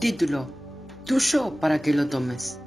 Título. Tuyo para que lo tomes.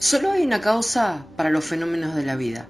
Solo hay una causa para los fenómenos de la vida.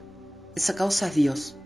Esa causa es Dios.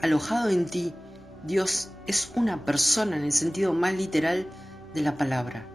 Alojado en ti, Dios es una persona en el sentido más literal de la palabra.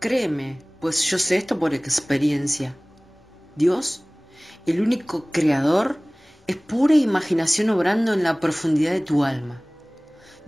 Créeme, pues yo sé esto por experiencia. Dios, el único creador, es pura imaginación obrando en la profundidad de tu alma.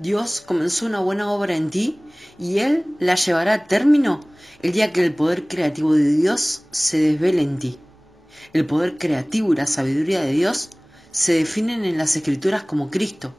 Dios comenzó una buena obra en ti y Él la llevará a término el día que el poder creativo de Dios se desvele en ti. El poder creativo y la sabiduría de Dios se definen en las escrituras como Cristo.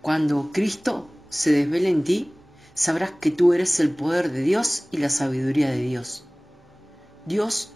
Cuando Cristo se desvele en ti, sabrás que tú eres el poder de Dios y la sabiduría de Dios. Dios,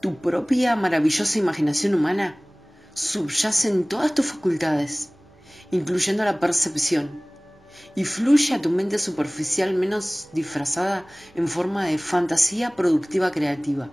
tu propia maravillosa imaginación humana, subyace en todas tus facultades, incluyendo la percepción, y fluye a tu mente superficial menos disfrazada en forma de fantasía productiva creativa.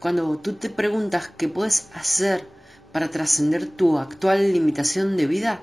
Cuando tú te preguntas qué puedes hacer para trascender tu actual limitación de vida,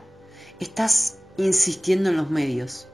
estás insistiendo en los medios.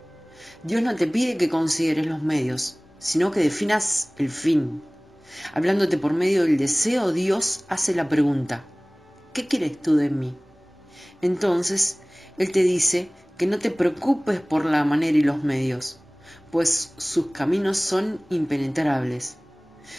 Dios no te pide que consideres los medios, sino que definas el fin. Hablándote por medio del deseo, Dios hace la pregunta, ¿qué quieres tú de mí? Entonces, Él te dice que no te preocupes por la manera y los medios, pues sus caminos son impenetrables,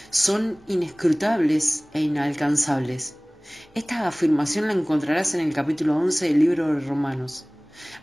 son inescrutables e inalcanzables. Esta afirmación la encontrarás en el capítulo 11 del libro de Romanos.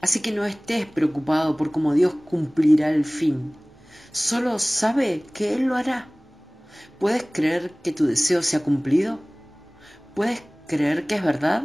Así que no estés preocupado por cómo Dios cumplirá el fin. Solo sabe que Él lo hará. ¿Puedes creer que tu deseo se ha cumplido? ¿Puedes creer que es verdad?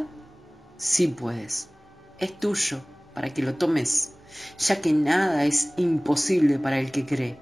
Sí puedes. Es tuyo para que lo tomes, ya que nada es imposible para el que cree.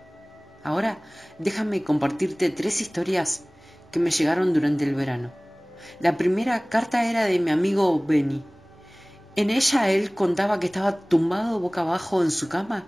Ahora déjame compartirte tres historias que me llegaron durante el verano. La primera carta era de mi amigo Benny. En ella él contaba que estaba tumbado boca abajo en su cama,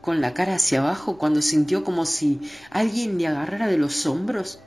con la cara hacia abajo, cuando sintió como si alguien le agarrara de los hombros,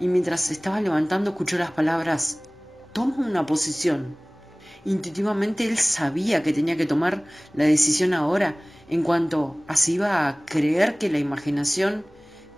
y mientras se estaba levantando escuchó las palabras Toma una posición. Intuitivamente él sabía que tenía que tomar la decisión ahora en cuanto a si iba a creer que la imaginación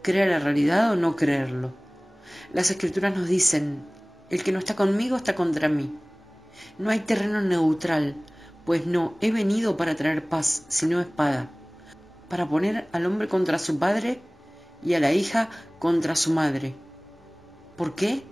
crea la realidad o no creerlo. Las escrituras nos dicen, el que no está conmigo está contra mí. No hay terreno neutral, pues no he venido para traer paz, sino espada, para poner al hombre contra su padre y a la hija contra su madre. ¿Por qué?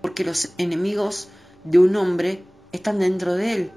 Porque los enemigos de un hombre están dentro de él.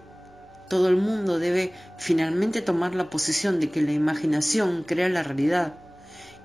Todo el mundo debe finalmente tomar la posición de que la imaginación crea la realidad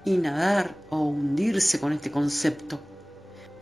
y nadar o hundirse con este concepto.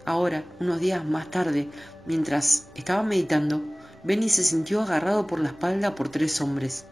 Ahora, unos días más tarde, mientras estaba meditando, Benny se sintió agarrado por la espalda por tres hombres.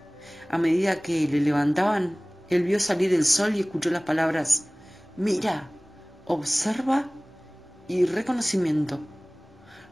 A medida que le levantaban, él vio salir el sol y escuchó las palabras Mira, observa y reconocimiento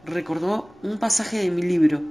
recordó un pasaje de mi libro,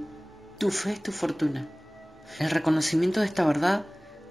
Tu fe es tu fortuna. El reconocimiento de esta verdad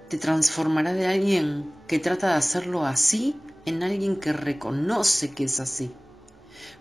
te transformará de alguien que trata de hacerlo así en alguien que reconoce que es así.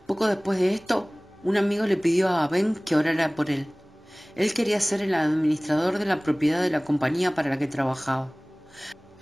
Poco después de esto, un amigo le pidió a Ben que orara por él. Él quería ser el administrador de la propiedad de la compañía para la que trabajaba.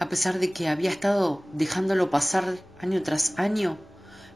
A pesar de que había estado dejándolo pasar año tras año,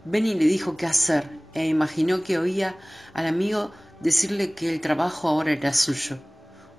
Benny le dijo qué hacer e imaginó que oía al amigo decirle que el trabajo ahora era suyo.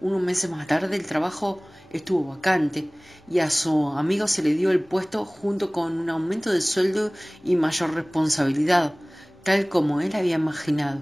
Unos meses más tarde el trabajo estuvo vacante y a su amigo se le dio el puesto junto con un aumento de sueldo y mayor responsabilidad, tal como él había imaginado.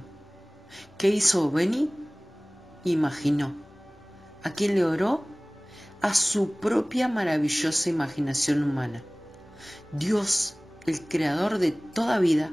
¿Qué hizo Benny? Imaginó. ¿A quién le oró? A su propia maravillosa imaginación humana. Dios el creador de toda vida,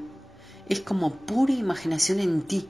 es como pura imaginación en ti,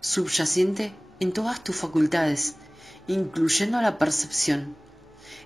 subyacente en todas tus facultades, incluyendo la percepción.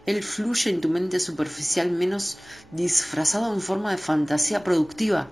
Él fluye en tu mente superficial menos disfrazado en forma de fantasía productiva.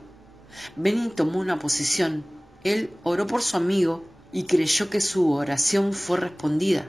Benny tomó una posición. Él oró por su amigo y creyó que su oración fue respondida.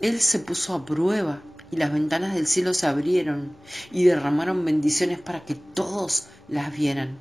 Él se puso a prueba y las ventanas del cielo se abrieron y derramaron bendiciones para que todos las vieran.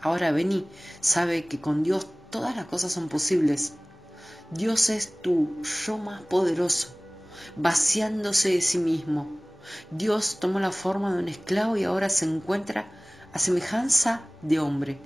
Ahora Beni sabe que con Dios todas las cosas son posibles. Dios es tu yo más poderoso, vaciándose de sí mismo. Dios tomó la forma de un esclavo y ahora se encuentra a semejanza de hombre,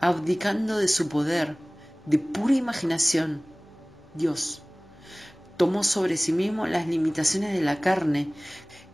abdicando de su poder, de pura imaginación, Dios tomó sobre sí mismo las limitaciones de la carne,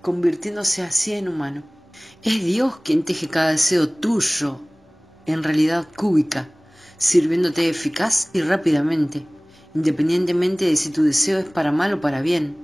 convirtiéndose así en humano. Es Dios quien teje cada deseo tuyo, en realidad cúbica, sirviéndote eficaz y rápidamente, independientemente de si tu deseo es para mal o para bien.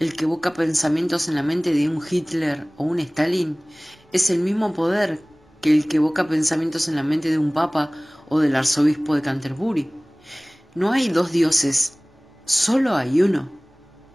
El que evoca pensamientos en la mente de un Hitler o un Stalin es el mismo poder que el que evoca pensamientos en la mente de un papa o del arzobispo de Canterbury. No hay dos dioses, solo hay uno.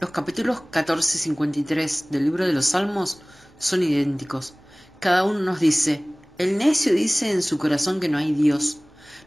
Los capítulos 14 y 53 del libro de los Salmos son idénticos. Cada uno nos dice, el necio dice en su corazón que no hay Dios,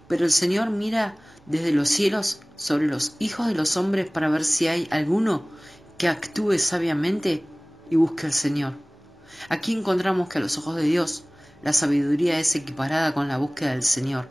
pero el Señor mira desde los cielos sobre los hijos de los hombres para ver si hay alguno que actúe sabiamente y busque al Señor. Aquí encontramos que a los ojos de Dios la sabiduría es equiparada con la búsqueda del Señor.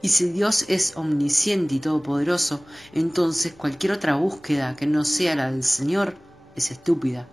Y si Dios es omnisciente y todopoderoso, entonces cualquier otra búsqueda que no sea la del Señor es estúpida.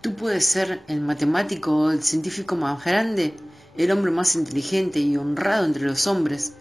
Tú puedes ser el matemático o el científico más grande, el hombre más inteligente y honrado entre los hombres,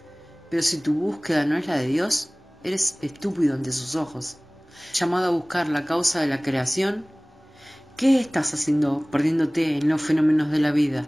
pero si tu búsqueda no es la de Dios, eres estúpido ante sus ojos. Llamado a buscar la causa de la creación, ¿qué estás haciendo perdiéndote en los fenómenos de la vida?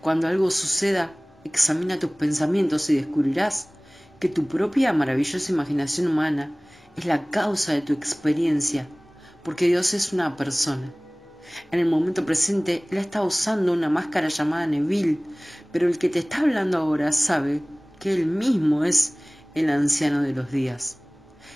Cuando algo suceda, examina tus pensamientos y descubrirás que tu propia maravillosa imaginación humana es la causa de tu experiencia, porque Dios es una persona. En el momento presente, Él está usando una máscara llamada Neville, pero el que te está hablando ahora sabe que Él mismo es el anciano de los días.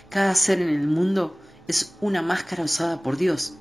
Cada ser en el mundo es una máscara usada por Dios,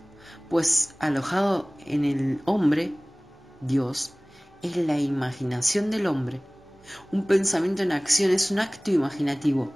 pues alojado en el hombre, Dios, es la imaginación del hombre. Un pensamiento en acción es un acto imaginativo.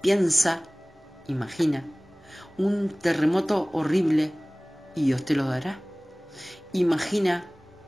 Piensa, imagina, un terremoto horrible y Dios te lo dará. Imagina,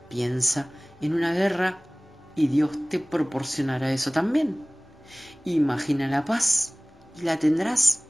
piensa en una guerra y Dios te proporcionará eso también. Imagina la paz y la tendrás.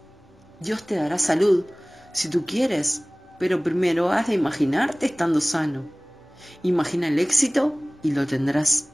Dios te dará salud si tú quieres, pero primero has de imaginarte estando sano. Imagina el éxito y lo tendrás.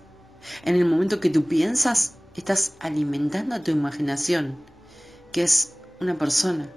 En el momento que tú piensas, estás alimentando a tu imaginación, que es una persona.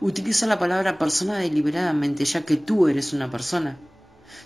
Utiliza la palabra persona deliberadamente, ya que tú eres una persona.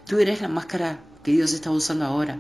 Tú eres la máscara que Dios está usando ahora,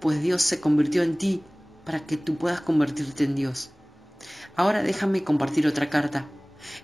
pues Dios se convirtió en ti para que tú puedas convertirte en Dios. Ahora déjame compartir otra carta.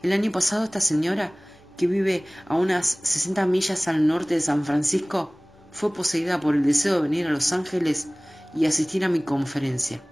El año pasado esta señora, que vive a unas 60 millas al norte de San Francisco, fue poseída por el deseo de venir a Los Ángeles y asistir a mi conferencia.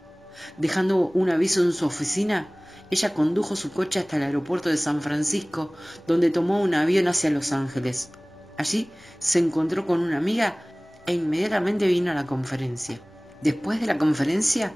Dejando un aviso en su oficina, ella condujo su coche hasta el aeropuerto de San Francisco, donde tomó un avión hacia Los Ángeles. Allí se encontró con una amiga e inmediatamente vino a la conferencia. Después de la conferencia,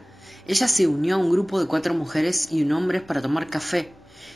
ella se unió a un grupo de cuatro mujeres y un hombre para tomar café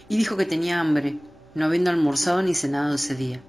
y dijo que tenía hambre, no habiendo almorzado ni cenado ese día.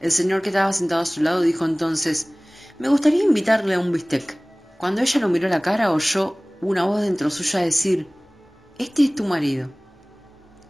El señor que estaba sentado a su lado dijo entonces, me gustaría invitarle a un bistec. Cuando ella lo miró a la cara oyó una voz dentro suya decir, este es tu marido.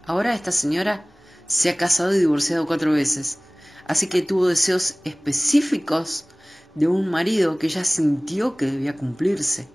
Ahora esta señora se ha casado y divorciado cuatro veces, así que tuvo deseos específicos de un marido que ella sintió que debía cumplirse.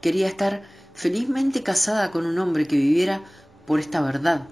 Quería estar felizmente casada con un hombre que viviera por esta verdad,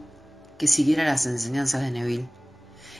que siguiera las enseñanzas de Neville.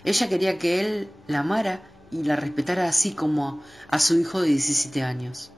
Ella quería que él la amara y la respetara así como a su hijo de 17 años.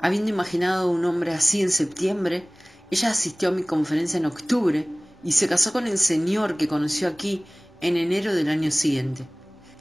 Habiendo imaginado un hombre así en septiembre, ella asistió a mi conferencia en octubre y se casó con el señor que conoció aquí en enero del año siguiente.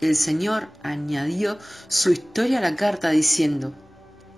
El señor añadió su historia a la carta diciendo,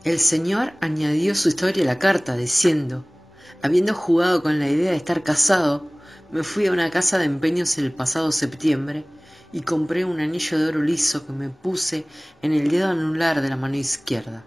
el señor añadió su historia a la carta diciendo, habiendo jugado con la idea de estar casado, me fui a una casa de empeños el pasado septiembre y compré un anillo de oro liso que me puse en el dedo anular de la mano izquierda.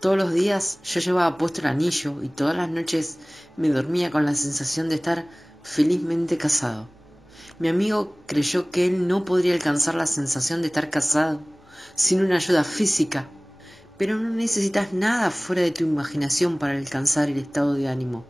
Todos los días yo llevaba puesto el anillo y todas las noches me dormía con la sensación de estar felizmente casado. Mi amigo creyó que él no podría alcanzar la sensación de estar casado sin una ayuda física, pero no necesitas nada fuera de tu imaginación para alcanzar el estado de ánimo.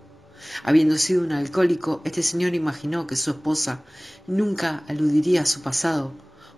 Habiendo sido un alcohólico, este señor imaginó que su esposa nunca aludiría a su pasado,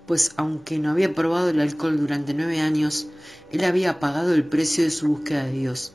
pues aunque no había probado el alcohol durante nueve años, él había pagado el precio de su búsqueda de Dios.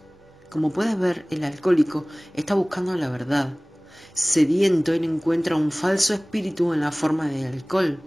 Como puedes ver, el alcohólico está buscando la verdad. Sediento, él encuentra un falso espíritu en la forma de alcohol.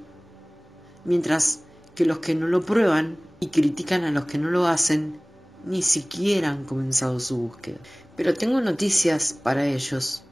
Mientras que los que no lo prueban y critican a los que no lo hacen, ni siquiera han comenzado su búsqueda. Pero tengo noticias para ellos.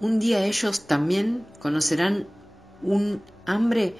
Un día ellos también conocerán un hambre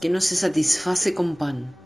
que no se satisface con pan.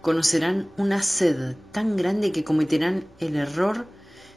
Conocerán una sed tan grande que cometerán el error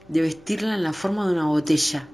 de vestirla en la forma de una botella.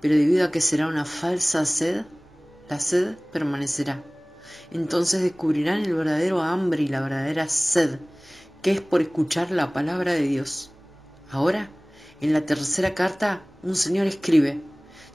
Pero debido a que será una falsa sed, la sed permanecerá. Entonces descubrirán el verdadero hambre y la verdadera sed, que es por escuchar la palabra de Dios. Ahora, en la tercera carta, un señor escribe,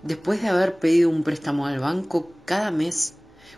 después de haber pedido un préstamo al banco cada mes,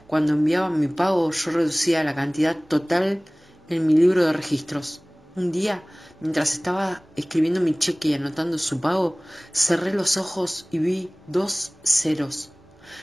cuando enviaba mi pago yo reducía la cantidad total en mi libro de registros. Un día, mientras estaba escribiendo mi cheque y anotando su pago, cerré los ojos y vi dos ceros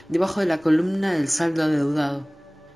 debajo de la columna del saldo adeudado.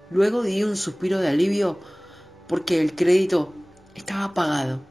Luego di un suspiro de alivio porque el crédito estaba pagado.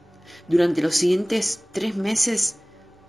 Durante los siguientes tres meses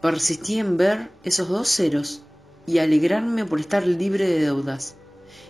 persistí en ver esos dos ceros y alegrarme por estar libre de deudas.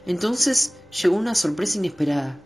Entonces llegó una sorpresa inesperada.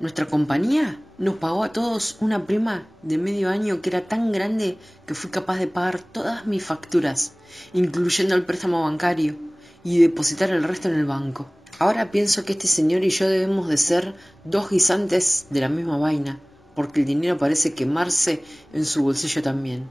Nuestra compañía nos pagó a todos una prima de medio año que era tan grande que fui capaz de pagar todas mis facturas, incluyendo el préstamo bancario, y depositar el resto en el banco. Ahora pienso que este señor y yo debemos de ser dos guisantes de la misma vaina, porque el dinero parece quemarse en su bolsillo también.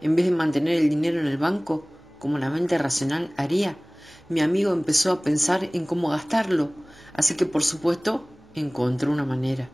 En vez de mantener el dinero en el banco, como la mente racional haría, mi amigo empezó a pensar en cómo gastarlo, así que por supuesto encontró una manera.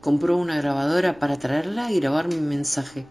Compró una grabadora para traerla y grabar mi mensaje.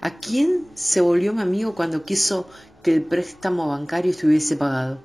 ¿A quién se volvió mi amigo cuando quiso que el préstamo bancario estuviese pagado?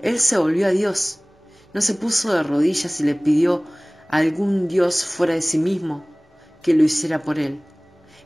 Él se volvió a Dios. No se puso de rodillas y le pidió a algún Dios fuera de sí mismo que lo hiciera por él.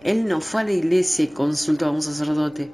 Él no fue a la iglesia y consultó a un sacerdote,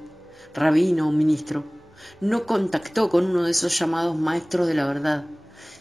rabino o ministro no contactó con uno de esos llamados maestros de la verdad,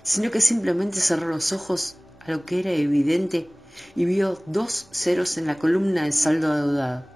sino que simplemente cerró los ojos a lo que era evidente y vio dos ceros en la columna del saldo adeudado.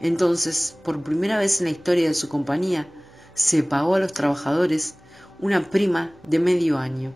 Entonces, por primera vez en la historia de su compañía, se pagó a los trabajadores una prima de medio año.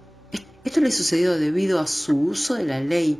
Esto le sucedió debido a su uso de la ley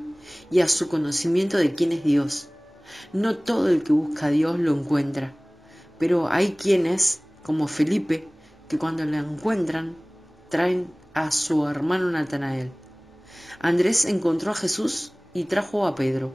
y a su conocimiento de quién es Dios. No todo el que busca a Dios lo encuentra, pero hay quienes como Felipe, que cuando le encuentran traen a su hermano Natanael. Andrés encontró a Jesús y trajo a Pedro.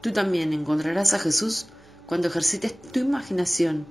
Tú también encontrarás a Jesús cuando ejercites tu imaginación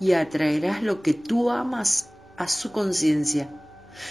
y atraerás lo que tú amas a su conciencia.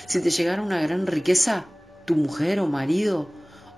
Si te llegara una gran riqueza, tu mujer o marido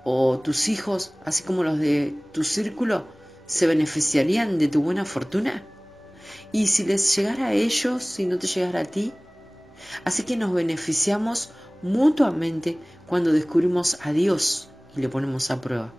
o tus hijos, así como los de tu círculo, se beneficiarían de tu buena fortuna. Y si les llegara a ellos y no te llegara a ti, así que nos beneficiamos mutuamente cuando descubrimos a Dios y le ponemos a prueba.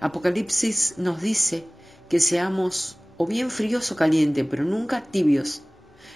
Apocalipsis nos dice que seamos o bien fríos o calientes, pero nunca tibios.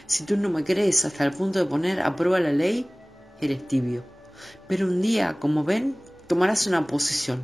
Si tú no me crees hasta el punto de poner a prueba la ley, eres tibio. Pero un día, como ven, tomarás una posición.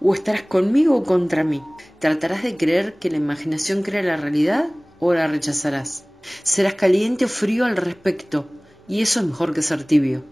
O estarás conmigo o contra mí. ¿Tratarás de creer que la imaginación crea la realidad o la rechazarás. Serás caliente o frío al respecto, y eso es mejor que ser tibio.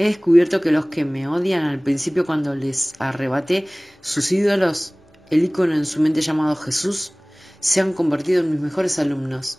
He descubierto que los que me odian al principio cuando les arrebaté sus ídolos, el icono en su mente llamado Jesús, se han convertido en mis mejores alumnos.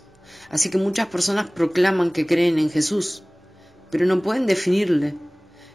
Así que muchas personas proclaman que creen en Jesús, pero no pueden definirle.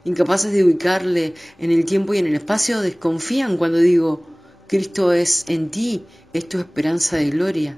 Incapaces de ubicarle en el tiempo y en el espacio, desconfían cuando digo, Cristo es en ti, es tu esperanza de gloria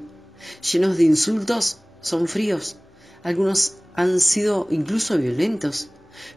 llenos de insultos, son fríos. Algunos han sido incluso violentos.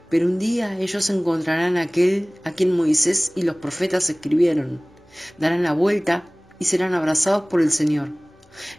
Pero un día ellos encontrarán aquel a quien Moisés y los profetas escribieron. Darán la vuelta y serán abrazados por el Señor.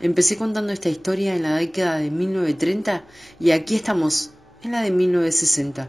Empecé contando esta historia en la década de 1930 y aquí estamos, en la de 1960.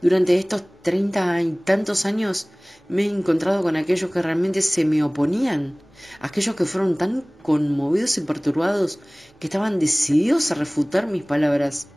Durante estos treinta y tantos años me he encontrado con aquellos que realmente se me oponían, aquellos que fueron tan conmovidos y perturbados que estaban decididos a refutar mis palabras.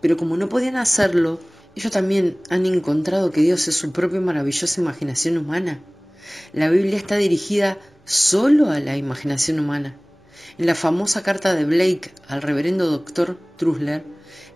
Pero como no podían hacerlo, Ellos también han encontrado que Dios es su propia maravillosa imaginación humana. La Biblia está dirigida solo a la imaginación humana. En la famosa carta de Blake al reverendo doctor Trusler,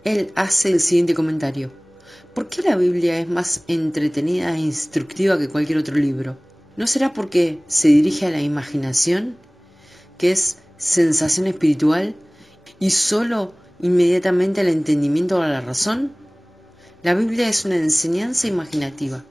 él hace el siguiente comentario. ¿Por qué la Biblia es más entretenida e instructiva que cualquier otro libro? ¿No será porque se dirige a la imaginación, que es sensación espiritual, y solo inmediatamente al entendimiento o a la razón? La Biblia es una enseñanza imaginativa.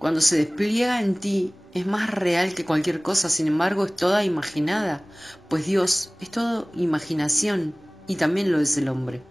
Cuando se despliega en ti es más real que cualquier cosa, sin embargo es toda imaginada, pues Dios es todo imaginación y también lo es el hombre.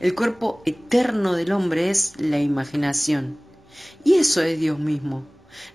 El cuerpo eterno del hombre es la imaginación. Y eso es Dios mismo.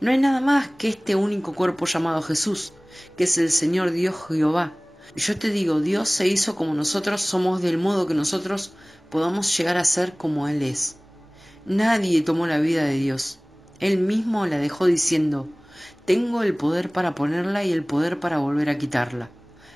No hay nada más que este único cuerpo llamado Jesús, que es el Señor Dios Jehová. Yo te digo, Dios se hizo como nosotros somos del modo que nosotros podamos llegar a ser como Él es. Nadie tomó la vida de Dios. Él mismo la dejó diciendo, tengo el poder para ponerla y el poder para volver a quitarla.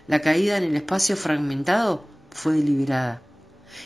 La caída en el espacio fragmentado fue deliberada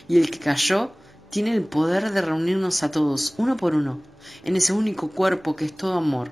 y el que cayó tiene el poder de reunirnos a todos, uno por uno, en ese único cuerpo que es todo amor.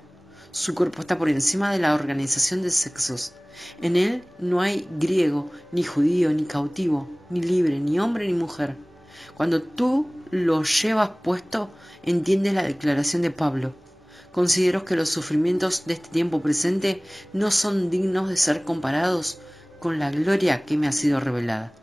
Su cuerpo está por encima de la organización de sexos. En él no hay griego, ni judío, ni cautivo, ni libre, ni hombre, ni mujer. Cuando tú lo llevas puesto, entiendes la declaración de Pablo. Considero que los sufrimientos de este tiempo presente no son dignos de ser comparados con la gloria que me ha sido revelada.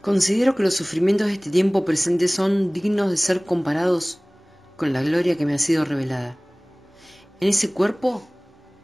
Considero que los sufrimientos de este tiempo presente son dignos de ser comparados con la gloria que me ha sido revelada. En ese cuerpo,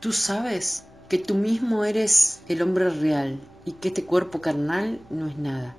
tú sabes que tú mismo eres el hombre real y que este cuerpo carnal no es nada.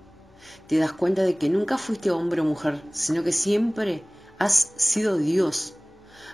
Te das cuenta de que nunca fuiste hombre o mujer, sino que siempre has sido Dios.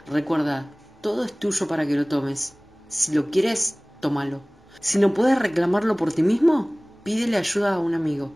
Recuerda, todo es tuyo para que lo tomes. Si lo quieres, tómalo. Si no puedes reclamarlo por ti mismo, pídele ayuda a un amigo.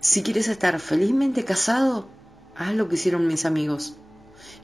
Si quieres estar felizmente casado, haz lo que hicieron mis amigos.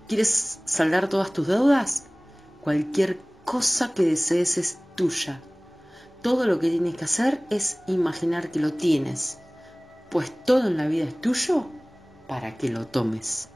¿Quieres saldar todas tus deudas? Cualquier cosa que desees es tuya. Todo lo que tienes que hacer es imaginar que lo tienes, pues todo en la vida es tuyo para que lo tomes.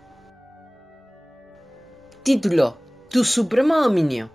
Título. Tu supremo dominio.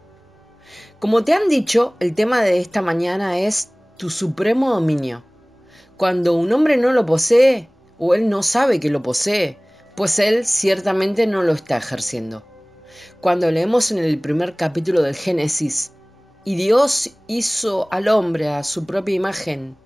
Como te han dicho, el tema de esta mañana es tu supremo dominio cuando un hombre no lo posee o él no sabe que lo posee, pues él ciertamente no lo está ejerciendo. Cuando leemos en el primer capítulo del Génesis, y Dios hizo al hombre a su propia imagen,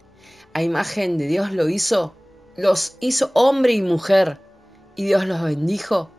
a imagen de Dios lo hizo, los hizo hombre y mujer, y Dios los bendijo,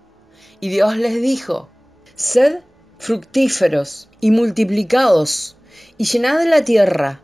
y Dios les dijo, sed fructíferos y multiplicados, y llenad la tierra,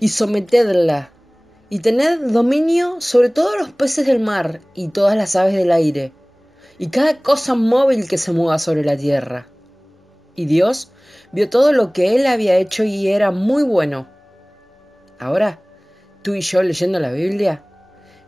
y sometedla, y tened dominio sobre todos los peces del mar y todas las aves del aire, y cada cosa móvil que se mueva sobre la tierra. Y Dios vio todo lo que él había hecho y era muy bueno. Ahora, tú y yo leyendo la Biblia,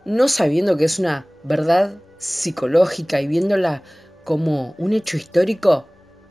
no sabiendo que es una verdad psicológica y viéndola como un hecho histórico,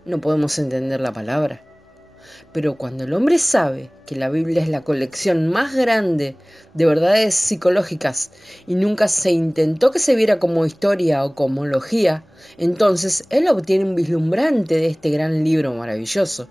no podemos entender la palabra. Pero cuando el hombre sabe que la Biblia es la colección más grande de verdades psicológicas y nunca se intentó que se viera como historia o como homología, entonces él obtiene un vislumbrante de este gran libro maravilloso.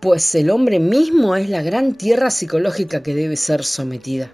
Pues el hombre mismo es la gran tierra psicológica que debe ser sometida.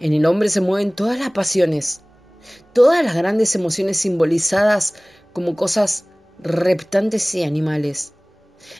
En el hombre se mueven todas las pasiones, todas las grandes emociones simbolizadas como cosas reptantes y animales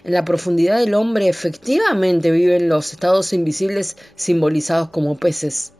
en la profundidad del hombre efectivamente viven los estados invisibles simbolizados como peces.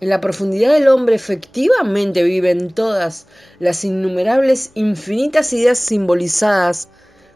En la profundidad del hombre efectivamente viven todas las innumerables infinitas ideas simbolizadas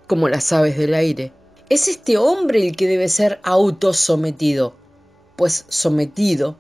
como las aves del aire. Es este hombre el que debe ser autosometido, pues sometido.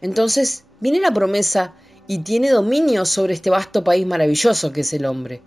Entonces viene la promesa y tiene dominio sobre este vasto país maravilloso que es el hombre.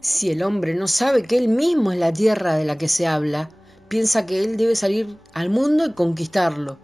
Si el hombre no sabe que él mismo es la tierra de la que se habla, piensa que él debe salir al mundo y conquistarlo.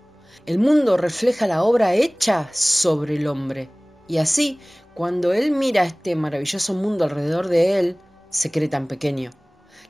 El mundo refleja la obra hecha sobre el hombre. Y así, cuando él mira este maravilloso mundo alrededor de él, se cree tan pequeño.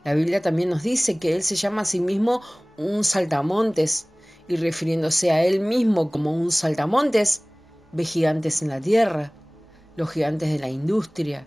La Biblia también nos dice que él se llama a sí mismo un saltamontes, y refiriéndose a él mismo como un saltamontes, ve gigantes en la tierra, los gigantes de la industria,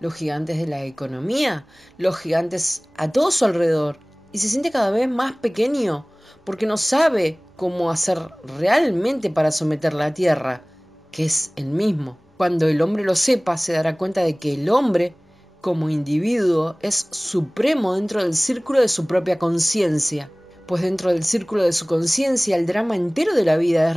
los gigantes de la economía, los gigantes a todo su alrededor, y se siente cada vez más pequeño porque no sabe cómo hacer realmente para someter la tierra, que es el mismo. Cuando el hombre lo sepa, se dará cuenta de que el hombre, como individuo, es supremo dentro del círculo de su propia conciencia, pues dentro del círculo de su conciencia el drama entero de la vida es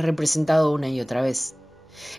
representado una y otra vez.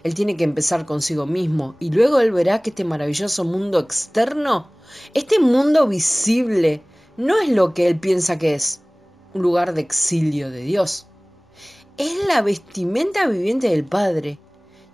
Él tiene que empezar consigo mismo y luego él verá que este maravilloso mundo externo, este mundo visible, no es lo que él piensa que es, un lugar de exilio de Dios. Es la vestimenta viviente del Padre,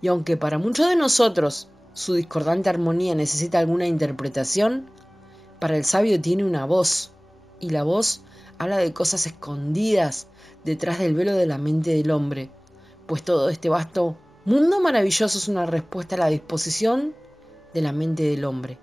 y aunque para muchos de nosotros su discordante armonía necesita alguna interpretación, para el sabio tiene una voz, y la voz habla de cosas escondidas detrás del velo de la mente del hombre, pues todo este vasto mundo maravilloso es una respuesta a la disposición de la mente del hombre,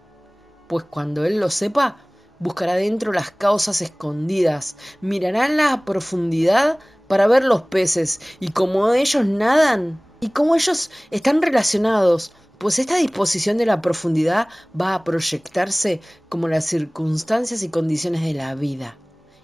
pues cuando él lo sepa, buscará dentro las causas escondidas, mirará en la profundidad para ver los peces y como ellos nadan y como ellos están relacionados, pues esta disposición de la profundidad va a proyectarse como las circunstancias y condiciones de la vida.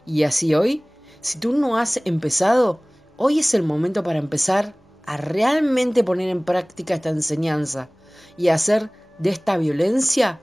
Y así hoy, si tú no has empezado, hoy es el momento para empezar a realmente poner en práctica esta enseñanza y hacer de esta violencia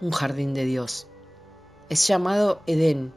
un jardín de Dios es llamado Edén,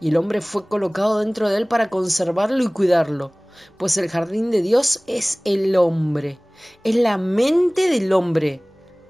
y el hombre fue colocado dentro de él para conservarlo y cuidarlo, pues el jardín de Dios es el hombre, es la mente del hombre.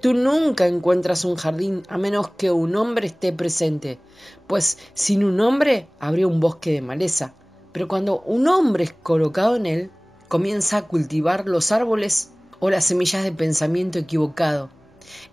Tú nunca encuentras un jardín a menos que un hombre esté presente, pues sin un hombre habría un bosque de maleza, pero cuando un hombre es colocado en él, comienza a cultivar los árboles o las semillas de pensamiento equivocado.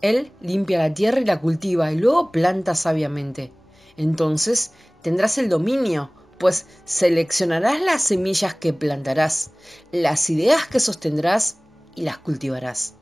Él limpia la tierra y la cultiva y luego planta sabiamente entonces tendrás el dominio, pues seleccionarás las semillas que plantarás, las ideas que sostendrás y las cultivarás.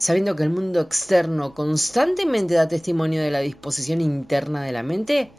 Sabiendo que el mundo externo constantemente da testimonio de la disposición interna de la mente,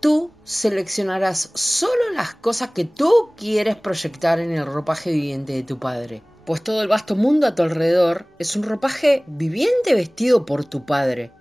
tú seleccionarás solo las cosas que tú quieres proyectar en el ropaje viviente de tu padre. Pues todo el vasto mundo a tu alrededor es un ropaje viviente vestido por tu padre.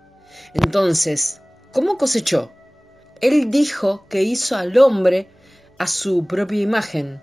Entonces, ¿cómo cosechó? Él dijo que hizo al hombre a su propia imagen.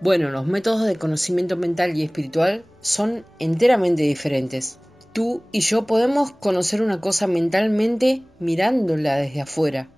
Bueno, los métodos de conocimiento mental y espiritual son enteramente diferentes. Tú y yo podemos conocer una cosa mentalmente mirándola desde afuera,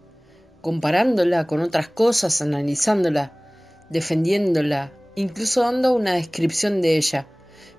comparándola con otras cosas, analizándola, defendiéndola, incluso dando una descripción de ella.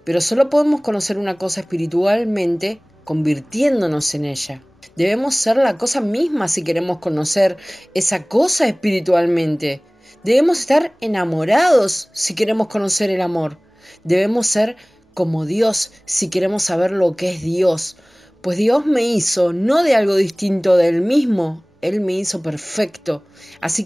Pero solo podemos conocer una cosa espiritualmente convirtiéndonos en ella. Debemos ser la cosa misma si queremos conocer esa cosa espiritualmente. Debemos estar enamorados si queremos conocer el amor. Debemos ser como Dios si queremos saber lo que es Dios. Pues Dios me hizo no de algo distinto del mismo, Él me hizo perfecto. Así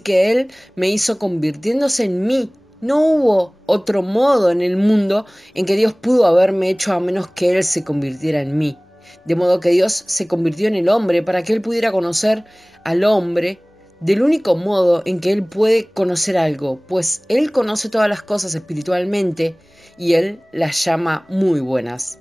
que Él me hizo convirtiéndose en mí. No hubo otro modo en el mundo en que Dios pudo haberme hecho a menos que Él se convirtiera en mí de modo que Dios se convirtió en el hombre para que él pudiera conocer al hombre del único modo en que él puede conocer algo, pues él conoce todas las cosas espiritualmente y él las llama muy buenas.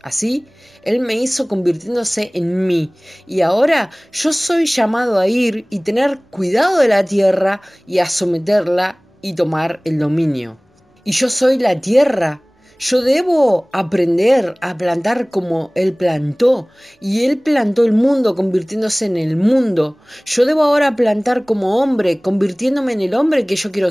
Así, Él me hizo convirtiéndose en mí, y ahora yo soy llamado a ir y tener cuidado de la tierra y a someterla y tomar el dominio. Y yo soy la tierra, yo debo aprender a plantar como Él plantó y Él plantó el mundo convirtiéndose en el mundo. Yo debo ahora plantar como hombre, convirtiéndome en el hombre que yo quiero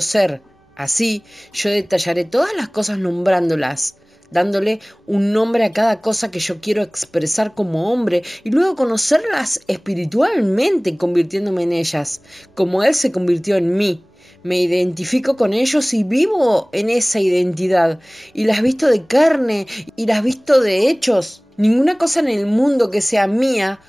ser. Así yo detallaré todas las cosas nombrándolas dándole un nombre a cada cosa que yo quiero expresar como hombre y luego conocerlas espiritualmente convirtiéndome en ellas, como Él se convirtió en mí me identifico con ellos y vivo en esa identidad. Y las visto de carne y las visto de hechos. Ninguna cosa en el mundo que sea mía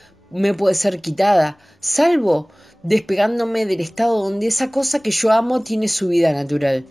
me puede ser quitada, salvo despegándome del estado donde esa cosa que yo amo tiene su vida natural.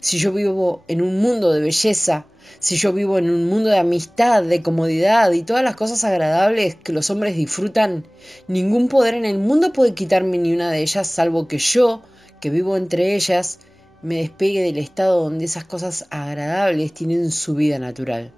Si yo vivo en un mundo de belleza, si yo vivo en un mundo de amistad, de comodidad y todas las cosas agradables que los hombres disfrutan, ningún poder en el mundo puede quitarme ni una de ellas salvo que yo que vivo entre ellas me despegue del estado donde esas cosas agradables tienen su vida natural.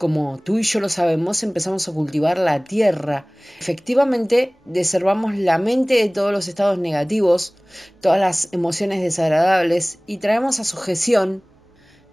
Como tú y yo lo sabemos, empezamos a cultivar la tierra. Efectivamente, deservamos la mente de todos los estados negativos, todas las emociones desagradables y traemos a sujeción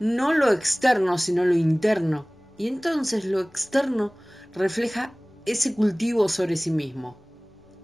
no lo externo, sino lo interno. Y entonces lo externo refleja ese cultivo sobre sí mismo.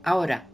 Ahora,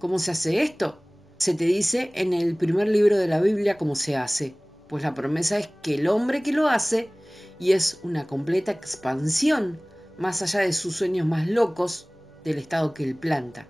¿cómo se hace esto? Se te dice en el primer libro de la Biblia cómo se hace, pues la promesa es que el hombre que lo hace y es una completa expansión más allá de sus sueños más locos del estado que él planta.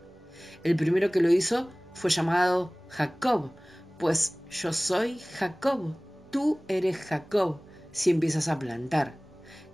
El primero que lo hizo fue llamado Jacob, pues yo soy Jacob, tú eres Jacob si empiezas a plantar.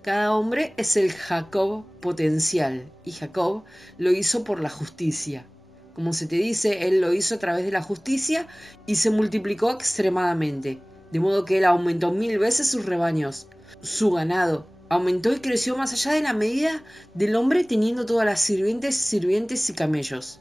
Cada hombre es el Jacob potencial y Jacob lo hizo por la justicia. Como se te dice, él lo hizo a través de la justicia y se multiplicó extremadamente, de modo que él aumentó mil veces sus rebaños, su ganado aumentó y creció más allá de la medida del hombre teniendo todas las sirvientes, sirvientes y camellos.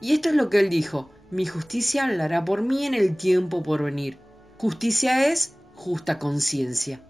Y esto es lo que él dijo, mi justicia hablará por mí en el tiempo por venir. Justicia es justa conciencia.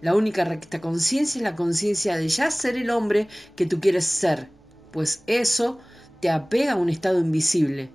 La única recta conciencia es la conciencia de ya ser el hombre que tú quieres ser, pues eso te apega a un estado invisible.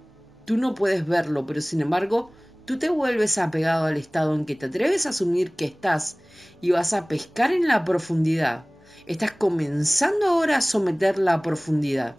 Tú no puedes verlo, pero sin embargo, tú te vuelves apegado al estado en que te atreves a asumir que estás y vas a pescar en la profundidad. Estás comenzando ahora a someter la profundidad.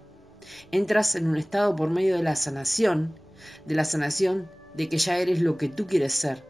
Entras en un estado por medio de la sanación, de la sanación de que ya eres lo que tú quieres ser.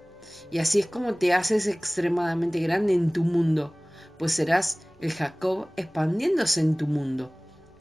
Y así es como te haces extremadamente grande en tu mundo, pues serás el Jacob expandiéndose en tu mundo.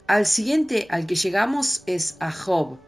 Al siguiente al que llegamos es a Job.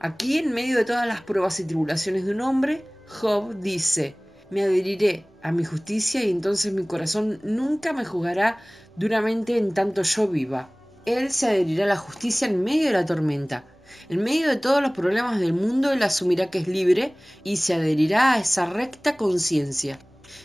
Aquí en medio de todas las pruebas y tribulaciones de un hombre, Job dice, me adheriré a mi justicia y entonces mi corazón nunca me juzgará duramente en tanto yo viva. Él se adherirá a la justicia en medio de la tormenta. En medio de todos los problemas del mundo, él asumirá que es libre y se adherirá a esa recta conciencia,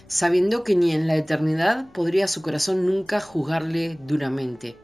sabiendo que ni en la eternidad podría su corazón nunca juzgarle duramente.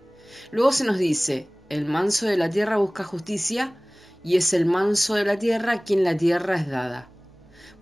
Luego se nos dice, el manso de la tierra busca justicia y es el manso de la tierra quien la tierra es dada.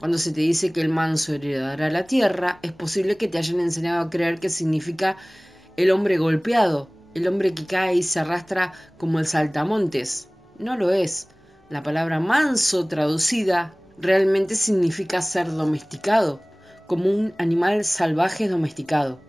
Cuando se te dice que el manso heredará la tierra, es posible que te hayan enseñado a creer que significa el hombre golpeado, el hombre que cae y se arrastra como el saltamontes. No lo es. La palabra manso traducida realmente significa ser domesticado, como un animal salvaje domesticado.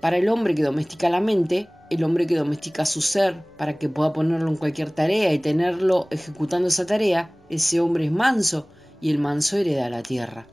Para el hombre que domestica la mente, el hombre que domestica su ser para que pueda ponerlo en cualquier tarea y tenerlo ejecutando esa tarea, ese hombre es manso y el manso hereda la tierra.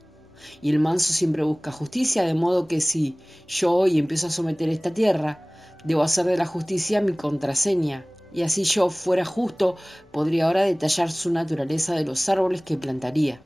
Y el manso siempre busca justicia, de modo que si yo hoy empiezo a someter esta tierra, debo hacer de la justicia mi contraseña, y así yo fuera justo, podría ahora detallar su naturaleza de los árboles que plantaría,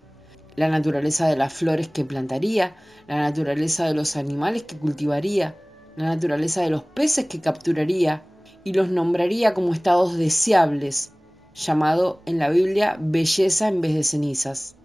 la naturaleza de las flores que plantaría, la naturaleza de los animales que cultivaría, la naturaleza de los peces que capturaría, y los nombraría como estados deseables, llamado en la Biblia belleza en vez de cenizas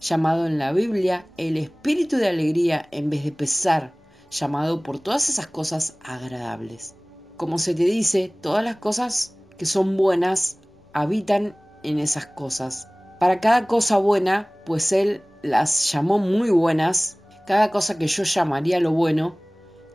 llamado en la Biblia el espíritu de alegría en vez de pesar, llamado por todas esas cosas agradables. Como se te dice, todas las cosas que son buenas habitan en esas cosas. Para cada cosa buena, pues Él las llamó muy buenas, cada cosa que yo llamaría lo bueno,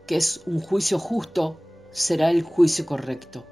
que es un juicio justo, será el juicio correcto.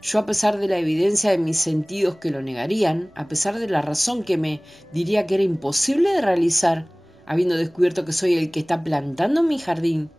Yo a pesar de la evidencia de mis sentidos que lo negarían, a pesar de la razón que me diría que era imposible de realizar, habiendo descubierto que soy el que está plantando mi jardín,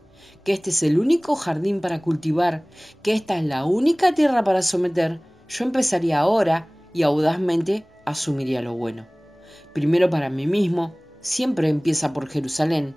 que este es el único jardín para cultivar, que esta es la única tierra para someter, yo empezaría ahora y audazmente asumiría lo bueno. Primero para mí mismo, siempre empieza por Jerusalén,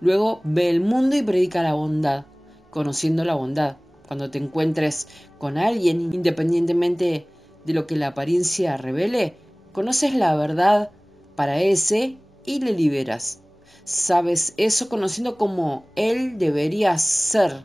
luego ve el mundo y predica la bondad, conociendo la bondad, cuando te encuentres con alguien, independientemente de lo que la apariencia revele, conoces la verdad para ese y le liberas. Sabes eso conociendo como él debería ser,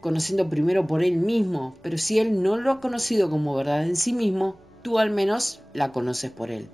conociendo primero por él mismo, pero si él no lo ha conocido como verdad en sí mismo, tú al menos la conoces por él.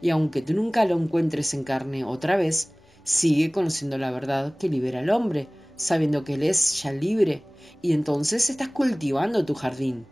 Y aunque tú nunca lo encuentres en carne otra vez, sigue conociendo la verdad que libera al hombre, sabiendo que él es ya libre y entonces estás cultivando tu jardín.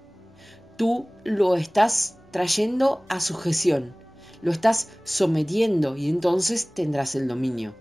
Tú lo estás trayendo a sujeción, lo estás sometiendo y entonces tendrás el dominio.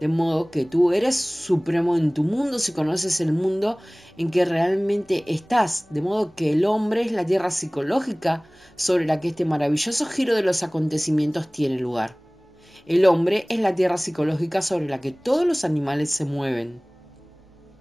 De modo que tú eres supremo en tu mundo si conoces el mundo en que realmente estás. De modo que el hombre es la tierra psicológica sobre la que este maravilloso giro de los acontecimientos tiene lugar. El hombre es la tierra psicológica sobre la que todos los animales se mueven.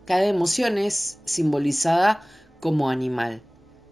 Cada emoción es simbolizada como animal.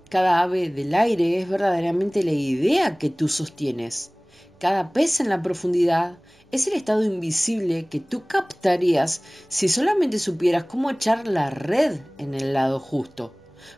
Cada ave del aire es verdaderamente la idea que tú sostienes. Cada pez en la profundidad es el estado invisible que tú captarías si solamente supieras cómo echar la red en el lado justo,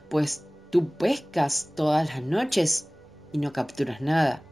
pues tú pescas todas las noches y no capturas nada.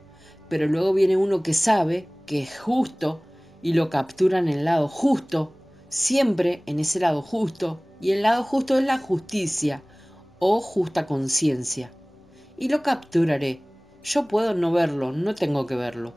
Pero luego viene uno que sabe que es justo y lo captura en el lado justo, siempre en ese lado justo, y el lado justo es la justicia o justa conciencia. Y lo capturaré. Yo puedo no verlo, no tengo que verlo.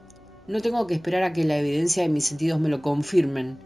No tengo que esperar a que la evidencia de mis sentidos me lo confirmen,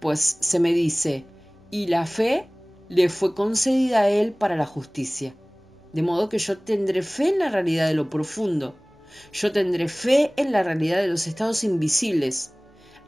pues se me dice, y la fe le fue concedida a él para la justicia. De modo que yo tendré fe en la realidad de lo profundo. Yo tendré fe en la realidad de los estados invisibles.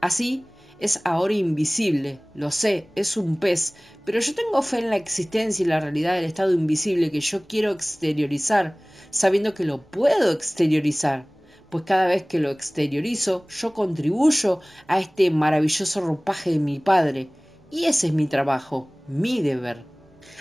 Así es ahora invisible, lo sé, es un pez, pero yo tengo fe en la existencia y la realidad del estado invisible que yo quiero exteriorizar, sabiendo que lo puedo exteriorizar, pues cada vez que lo exteriorizo, yo contribuyo a este maravilloso ropaje de mi Padre, y ese es mi trabajo, mi deber.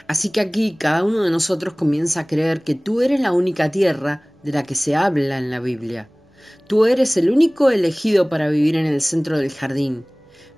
Así que aquí cada uno de nosotros comienza a creer que tú eres la única tierra de la que se habla en la Biblia. Tú eres el único elegido para vivir en el centro del jardín.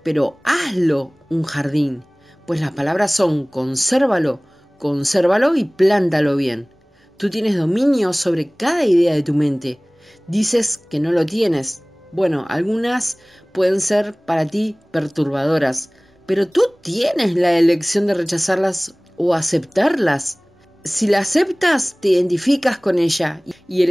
Pero hazlo un jardín, pues las palabras son consérvalo, consérvalo y plántalo bien. Tú tienes dominio sobre cada idea de tu mente. Dices que no lo tienes. Bueno, algunas pueden ser para ti perturbadoras, pero tú tienes la elección de rechazarlas o aceptarlas. Si la aceptas, te identificas con ella y el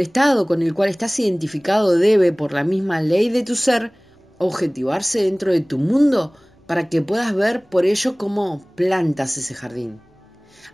estado con el cual estás identificado debe, por la misma ley de tu ser, objetivarse dentro de tu mundo para que puedas ver por ello cómo plantas ese jardín.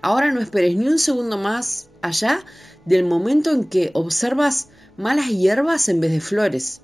Ahora no esperes ni un segundo más allá del momento en que observas malas hierbas en vez de flores.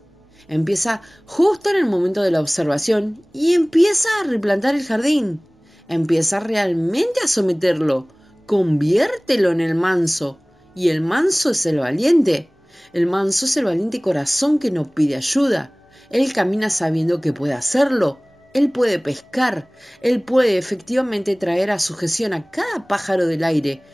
Empieza justo en el momento de la observación y empieza a replantar el jardín. Empieza realmente a someterlo. Conviértelo en el manso. Y el manso es el valiente. El manso es el valiente corazón que no pide ayuda. Él camina sabiendo que puede hacerlo. Él puede pescar. Él puede efectivamente traer a sujeción a cada pájaro del aire,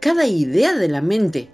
cada idea de la mente.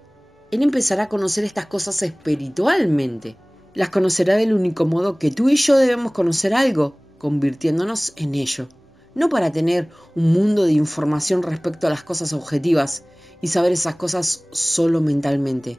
Él empezará a conocer estas cosas espiritualmente. Las conocerá del único modo que tú y yo debemos conocer algo, convirtiéndonos en ello. No para tener un mundo de información respecto a las cosas objetivas y saber esas cosas solo mentalmente.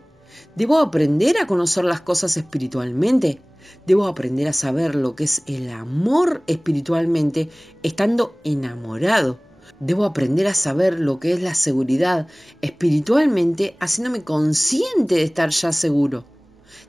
Debo aprender a conocer las cosas espiritualmente Debo aprender a saber lo que es el amor espiritualmente estando enamorado. Debo aprender a saber lo que es la seguridad espiritualmente haciéndome consciente de estar ya seguro.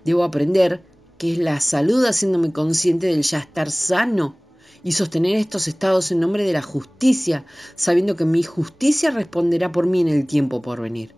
Debo aprender qué es la salud haciéndome consciente del ya estar sano y sostener estos estados en nombre de la justicia, sabiendo que mi justicia responderá por mí en el tiempo por venir.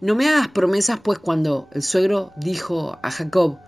No me hagas promesas, pues cuando el suegro dijo a Jacob,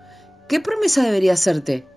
¿Qué promesa debería hacerte?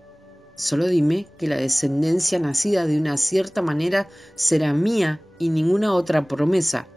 Solo dime que la descendencia nacida de una cierta manera será mía y ninguna otra promesa,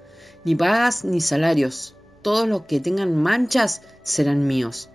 ni pagas ni salarios. Todos los que tengan manchas serán míos.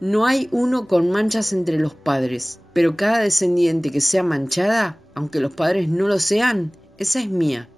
No hay uno con manchas entre los padres, pero cada descendiente que sea manchada, aunque los padres no lo sean, esa es mía.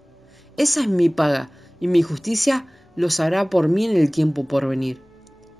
Esa es mi paga, y mi justicia los hará por mí en el tiempo por venir.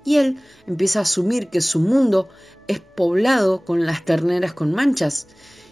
Y él empieza a asumir que su mundo es poblado con las terneras con manchas,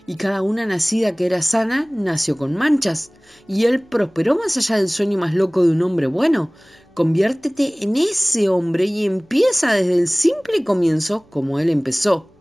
y cada una nacida que era sana nació con manchas, y él prosperó más allá del sueño más loco de un hombre bueno. Conviértete en ese hombre y empieza desde el simple comienzo como él empezó.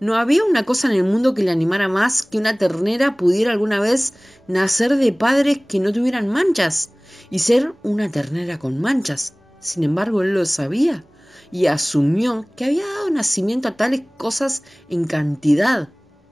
No había una cosa en el mundo que le animara más que una ternera pudiera alguna vez nacer de padres que no tuvieran manchas y ser una ternera con manchas. Sin embargo, él lo sabía y asumió que había dado nacimiento a tales cosas en cantidad.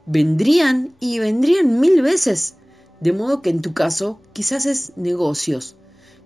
Vendrían y vendrían mil veces. De modo que en tu caso quizás es negocios.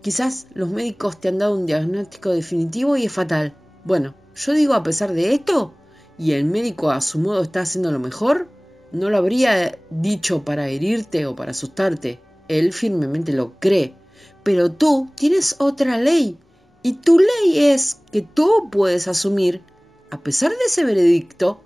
Quizás los médicos te han dado un diagnóstico definitivo y es fatal. Bueno, yo digo a pesar de esto, y el médico a su modo está haciendo lo mejor, no lo habría dicho para herirte o para asustarte. Él firmemente lo cree. Pero tú tienes otra ley. Y tu ley es que tú puedes asumir, a pesar de ese veredicto,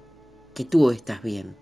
que tú estás bien.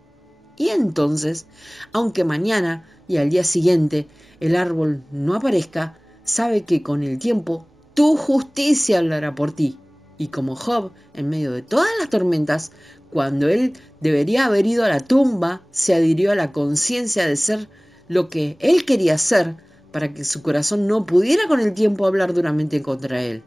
Y entonces, aunque mañana y al día siguiente el árbol no aparezca, sabe que con el tiempo tu justicia hablará por ti. Y como Job, en medio de todas las tormentas, cuando él debería haber ido a la tumba, se adhirió a la conciencia de ser lo que él quería ser para que su corazón no pudiera con el tiempo hablar duramente contra él.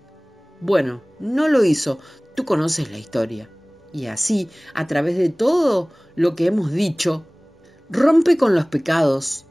Bueno, no lo hizo, tú conoces la historia. Y así, a través de todo lo que hemos dicho, rompe con los pecados,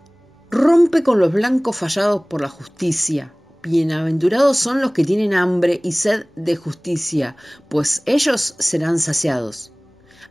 rompe con los blancos fallados por la justicia. Bienaventurados son los que tienen hambre y sed de justicia, pues ellos serán saciados.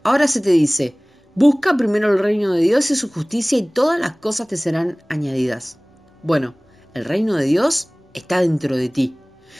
Ahora se te dice, busca primero el reino de Dios y su justicia y todas las cosas te serán añadidas. Bueno, el reino de Dios está dentro de ti.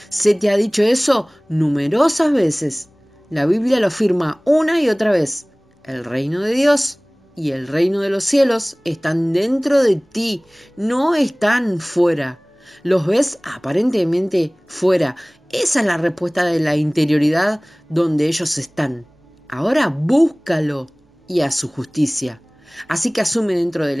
Se te ha dicho eso numerosas veces. La Biblia lo afirma una y otra vez. El reino de Dios y el reino de los cielos están dentro de ti, no están fuera. Los ves aparentemente fuera. Esa es la respuesta de la interioridad donde ellos están. Ahora búscalo y a su justicia. Así que asume dentro del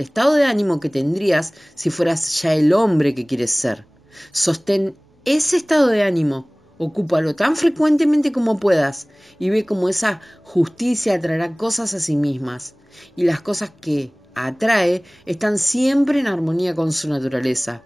estado de ánimo que tendrías si fueras ya el hombre que quieres ser. Sostén ese estado de ánimo, ocúpalo tan frecuentemente como puedas y ve cómo esa justicia atraerá cosas a sí mismas. Y las cosas que atrae están siempre en armonía con su naturaleza.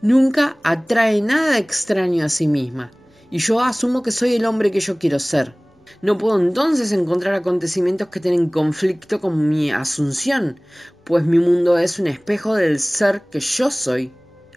Nunca atrae nada extraño a sí misma. Y yo asumo que soy el hombre que yo quiero ser. No puedo entonces encontrar acontecimientos que tienen conflicto con mi asunción, pues mi mundo es un espejo del ser que yo soy.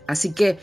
Así que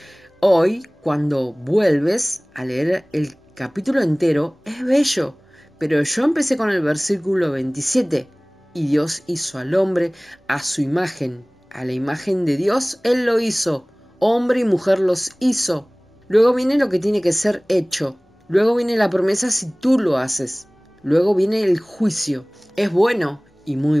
hoy, cuando vuelves a leer el capítulo entero, es bello, pero yo empecé con el versículo 27, y Dios hizo al hombre a su imagen, a la imagen de Dios Él lo hizo, hombre y mujer los hizo. Luego viene lo que tiene que ser hecho, Luego viene la promesa si tú lo haces. Luego viene el juicio. Es bueno y muy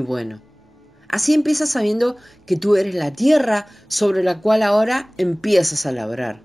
bueno. Así empiezas sabiendo que tú eres la tierra sobre la cual ahora empiezas a labrar.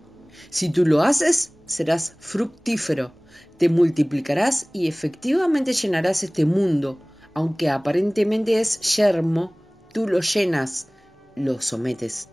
Si tú lo haces, serás fructífero, te multiplicarás y efectivamente llenarás este mundo. Aunque aparentemente es yermo, tú lo llenas, lo sometes.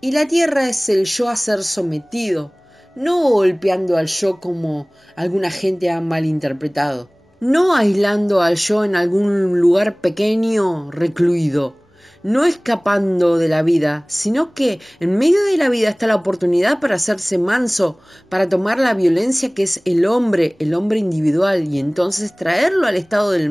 Y la tierra es el yo a ser sometido, no golpeando al yo como alguna gente ha malinterpretado, no aislando al yo en algún lugar pequeño, recluido, no escapando de la vida, sino que en medio de la vida está la oportunidad para hacerse manso, para tomar la violencia que es el hombre, el hombre individual, y entonces traerlo al estado del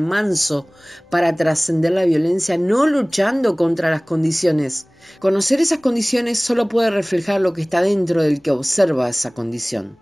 manso, para trascender la violencia, no luchando contra las condiciones, Conocer esas condiciones solo puede reflejar lo que está dentro del que observa esa condición.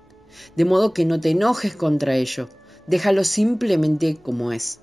De modo que no te enojes contra ello, déjalo simplemente como es.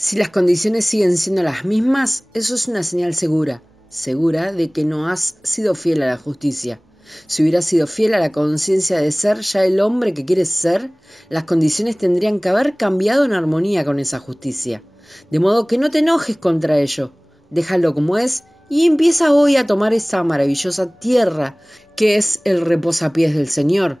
Si las condiciones siguen siendo las mismas, eso es una señal segura, segura de que no has sido fiel a la justicia. Si hubieras sido fiel a la conciencia de ser ya el hombre que quieres ser, las condiciones tendrían que haber cambiado en armonía con esa justicia. De modo que no te enojes contra ello, déjalo como es y empieza hoy a tomar esa maravillosa tierra que es el reposapiés del Señor,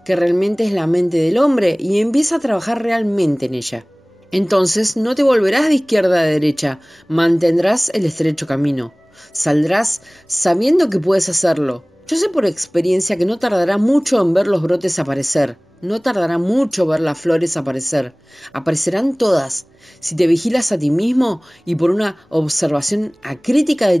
que realmente es la mente del hombre y empieza a trabajar realmente en ella. Entonces no te volverás de izquierda a derecha, mantendrás el estrecho camino. Saldrás sabiendo que puedes hacerlo. Yo sé por experiencia que no tardará mucho en ver los brotes aparecer, no tardará mucho ver las flores aparecer. Aparecerán todas. Si te vigilas a ti mismo y por una observación acrítica de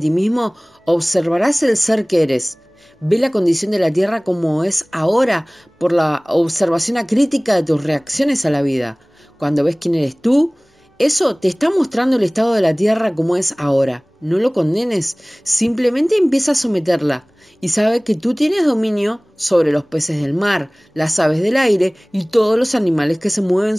ti mismo, observarás el ser que eres. Ve la condición de la tierra como es ahora por la observación acrítica de tus reacciones a la vida. Cuando ves quién eres tú, eso te está mostrando el estado de la tierra como es ahora. No lo condenes, simplemente empieza a someterla. Y sabe que tú tienes dominio sobre los peces del mar, las aves del aire y todos los animales que se mueven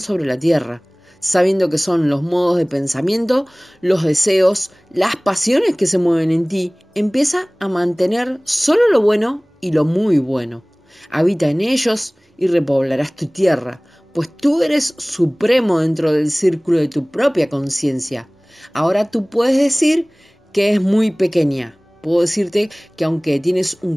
sobre la tierra, sabiendo que son los modos de pensamiento, los deseos, las pasiones que se mueven en ti, empieza a mantener solo lo bueno y lo muy bueno. Habita en ellos y repoblarás tu tierra, pues tú eres supremo dentro del círculo de tu propia conciencia. Ahora tú puedes decir que es muy pequeña. Puedo decirte que aunque tienes un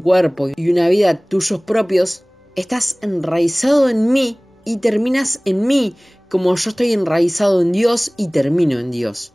cuerpo y una vida tuyos propios, estás enraizado en mí y terminas en mí, como yo estoy enraizado en Dios y termino en Dios.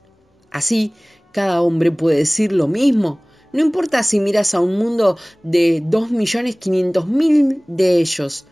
Así, cada hombre puede decir lo mismo. No importa si miras a un mundo de 2.500.000 de ellos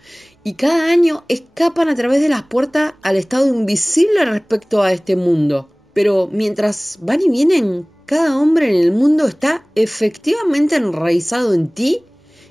y cada año escapan a través de las puertas al estado invisible respecto a este mundo. Pero mientras van y vienen, cada hombre en el mundo está efectivamente enraizado en ti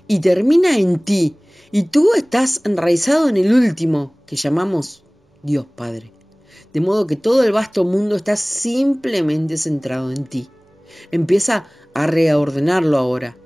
y termina en ti. Y tú estás enraizado en el último, que llamamos Dios Padre. De modo que todo el vasto mundo está simplemente centrado en ti. Empieza a reordenarlo ahora,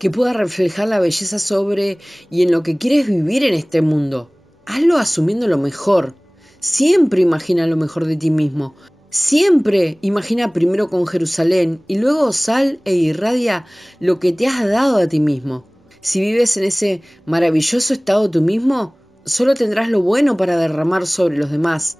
que pueda reflejar la belleza sobre y en lo que quieres vivir en este mundo. Hazlo asumiendo lo mejor. Siempre imagina lo mejor de ti mismo. Siempre imagina primero con Jerusalén y luego sal e irradia lo que te has dado a ti mismo. Si vives en ese maravilloso estado tú mismo, solo tendrás lo bueno para derramar sobre los demás,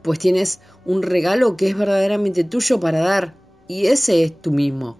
pues tienes un regalo que es verdaderamente tuyo para dar, y ese es tú mismo.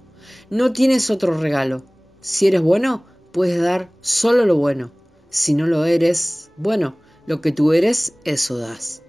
No tienes otro regalo. Si eres bueno, puedes dar solo lo bueno. Si no lo eres, bueno, lo que tú eres, eso das.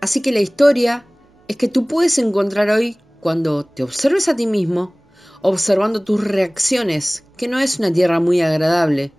Así que la historia es que tú puedes encontrar hoy, cuando te observes a ti mismo, observando tus reacciones, que no es una tierra muy agradable,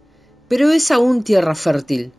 pero es aún tierra fértil.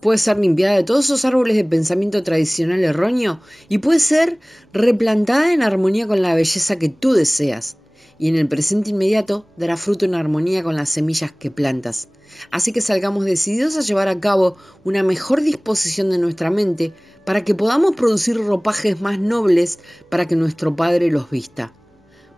Puede ser limpiada de todos esos árboles de pensamiento tradicional erróneo y puede ser replantada en armonía con la belleza que tú deseas. Y en el presente inmediato dará fruto en armonía con las semillas que plantas. Así que salgamos decididos a llevar a cabo una mejor disposición de nuestra mente para que podamos producir ropajes más nobles para que nuestro Padre los vista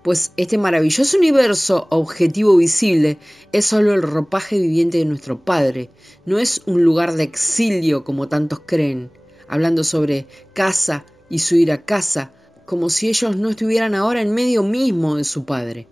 pues este maravilloso universo objetivo visible es solo el ropaje viviente de nuestro Padre, no es un lugar de exilio como tantos creen, hablando sobre casa y su ir a casa, como si ellos no estuvieran ahora en medio mismo de su Padre.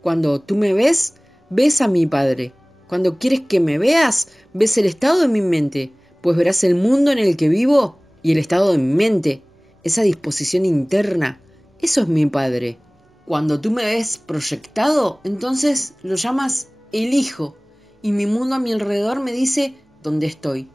Cuando tú me ves, ves a mi Padre. Cuando quieres que me veas, ves el estado de mi mente, pues verás el mundo en el que vivo y el estado de mi mente, esa disposición interna. Eso es mi Padre. Cuando tú me ves proyectado, entonces lo llamas el hijo y mi mundo a mi alrededor me dice dónde estoy.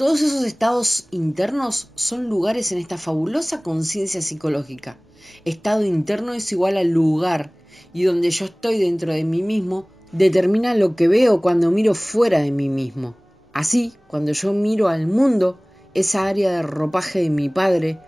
Todos esos estados internos son lugares en esta fabulosa conciencia psicológica. Estado interno es igual al lugar y donde yo estoy dentro de mí mismo determina lo que veo cuando miro fuera de mí mismo. Así, cuando yo miro al mundo, esa área de ropaje de mi padre,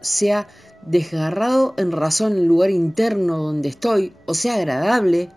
sea desgarrado en razón el lugar interno donde estoy, o sea agradable,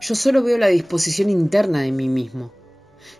yo solo veo la disposición interna de mí mismo.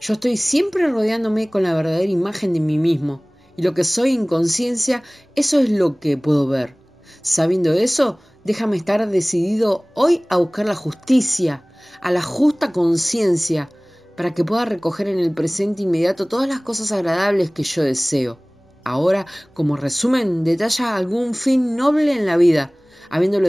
Yo estoy siempre rodeándome con la verdadera imagen de mí mismo, y lo que soy en conciencia, eso es lo que puedo ver. Sabiendo eso, déjame estar decidido hoy a buscar la justicia, a la justa conciencia, para que pueda recoger en el presente inmediato todas las cosas agradables que yo deseo. Ahora, como resumen, detalla algún fin noble en la vida, habiéndolo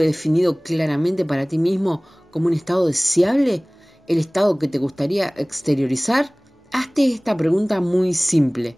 definido claramente para ti mismo como un estado deseable, el estado que te gustaría exteriorizar. Hazte esta pregunta muy simple.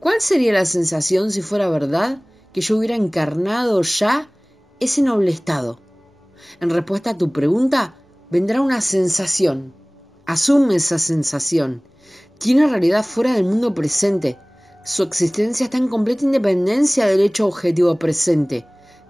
¿Cuál sería la sensación si fuera verdad que yo hubiera encarnado ya ese noble estado? En respuesta a tu pregunta, vendrá una sensación. Asume esa sensación. Tiene realidad fuera del mundo presente su existencia está en completa independencia del hecho objetivo presente.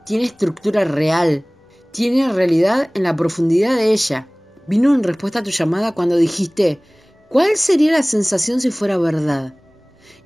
Tiene estructura real. Tiene realidad en la profundidad de ella. Vino en respuesta a tu llamada cuando dijiste, ¿cuál sería la sensación si fuera verdad?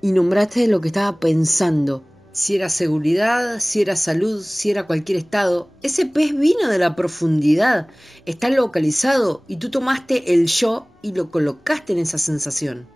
Y nombraste lo que estaba pensando. Si era seguridad, si era salud, si era cualquier estado. Ese pez vino de la profundidad. Está localizado y tú tomaste el yo y lo colocaste en esa sensación.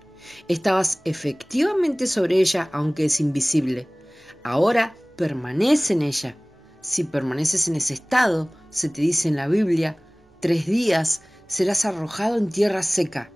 Estabas efectivamente sobre ella, aunque es invisible. Ahora permanece en ella. Si permaneces en ese estado, se te dice en la Biblia, tres días serás arrojado en tierra seca.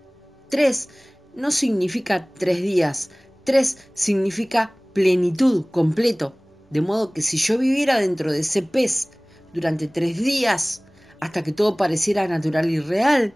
Tres no significa tres días, tres significa plenitud, completo. De modo que si yo viviera dentro de ese pez durante tres días, hasta que todo pareciera natural y real,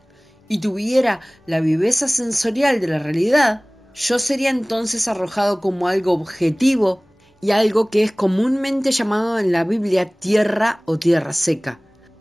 y tuviera la viveza sensorial de la realidad, yo sería entonces arrojado como algo objetivo y algo que es comúnmente llamado en la Biblia tierra o tierra seca.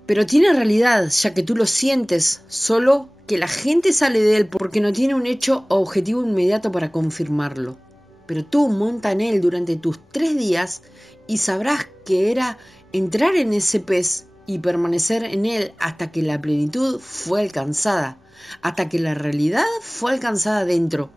Pero tiene realidad, ya que tú lo sientes, solo que la gente sale de él porque no tiene un hecho o objetivo inmediato para confirmarlo. Pero tú monta en él durante tus tres días y sabrás que era entrar en ese pez y permanecer en él hasta que la plenitud fue alcanzada, hasta que la realidad fue alcanzada dentro.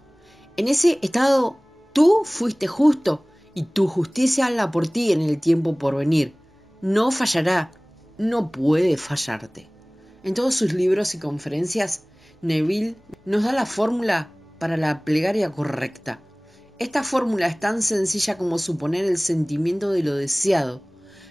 En ese estado tú fuiste justo y tu justicia habla por ti en el tiempo por venir. No fallará, no puede fallarte. En todos sus libros y conferencias, Neville nos da la fórmula para la plegaria correcta. Esta fórmula es tan sencilla como suponer el sentimiento de lo deseado,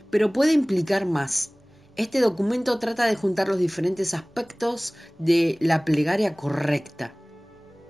pero puede implicar más. Este documento trata de juntar los diferentes aspectos de la plegaria correcta.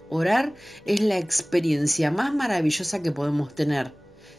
Orar es la experiencia más maravillosa que podemos tener,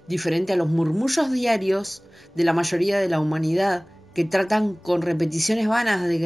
diferente a los murmullos diarios de la mayoría de la humanidad que tratan con repeticiones vanas de,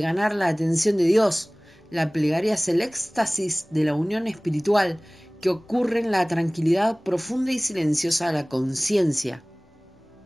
ganar la atención de Dios. La plegaria es el éxtasis de la unión espiritual que ocurre en la tranquilidad profunda y silenciosa de la conciencia.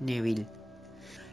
Neville.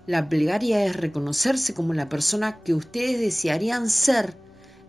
La plegaria es reconocerse como la persona que ustedes desearían ser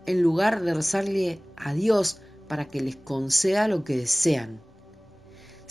en lugar de rezarle a Dios para que les conceda lo que desean.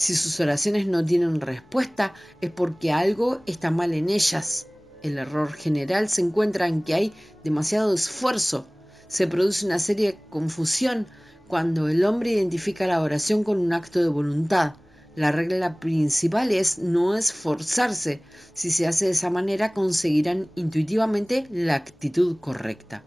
Si sus oraciones no tienen respuesta es porque algo está mal en ellas. El error general se encuentra en que hay demasiado esfuerzo. Se produce una seria confusión cuando el hombre identifica la oración con un acto de voluntad. La regla principal es no esforzarse. Si se hace de esa manera conseguirán intuitivamente la actitud correcta.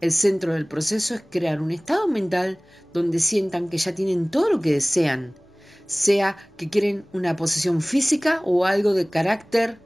El centro del proceso es crear un estado mental donde sientan que ya tienen todo lo que desean sea que quieren una posesión física o algo de carácter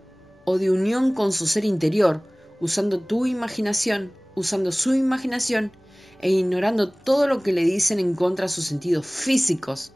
o de unión con su ser interior, usando tu imaginación, usando su imaginación e ignorando todo lo que le dicen en contra de sus sentidos físicos,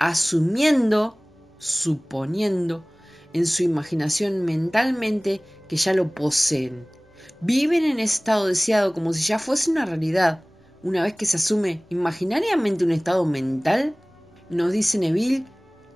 asumiendo, suponiendo en su imaginación mentalmente que ya lo poseen. Viven en estado deseado como si ya fuese una realidad. Una vez que se asume imaginariamente un estado mental, nos dice Neville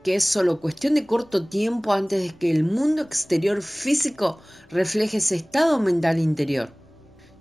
que es solo cuestión de corto tiempo antes de que el mundo exterior físico refleje ese estado mental interior.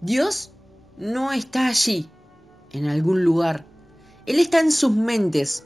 Dios no está allí, en algún lugar. Él está en sus mentes.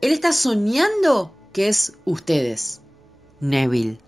Él está soñando que es ustedes. Neville.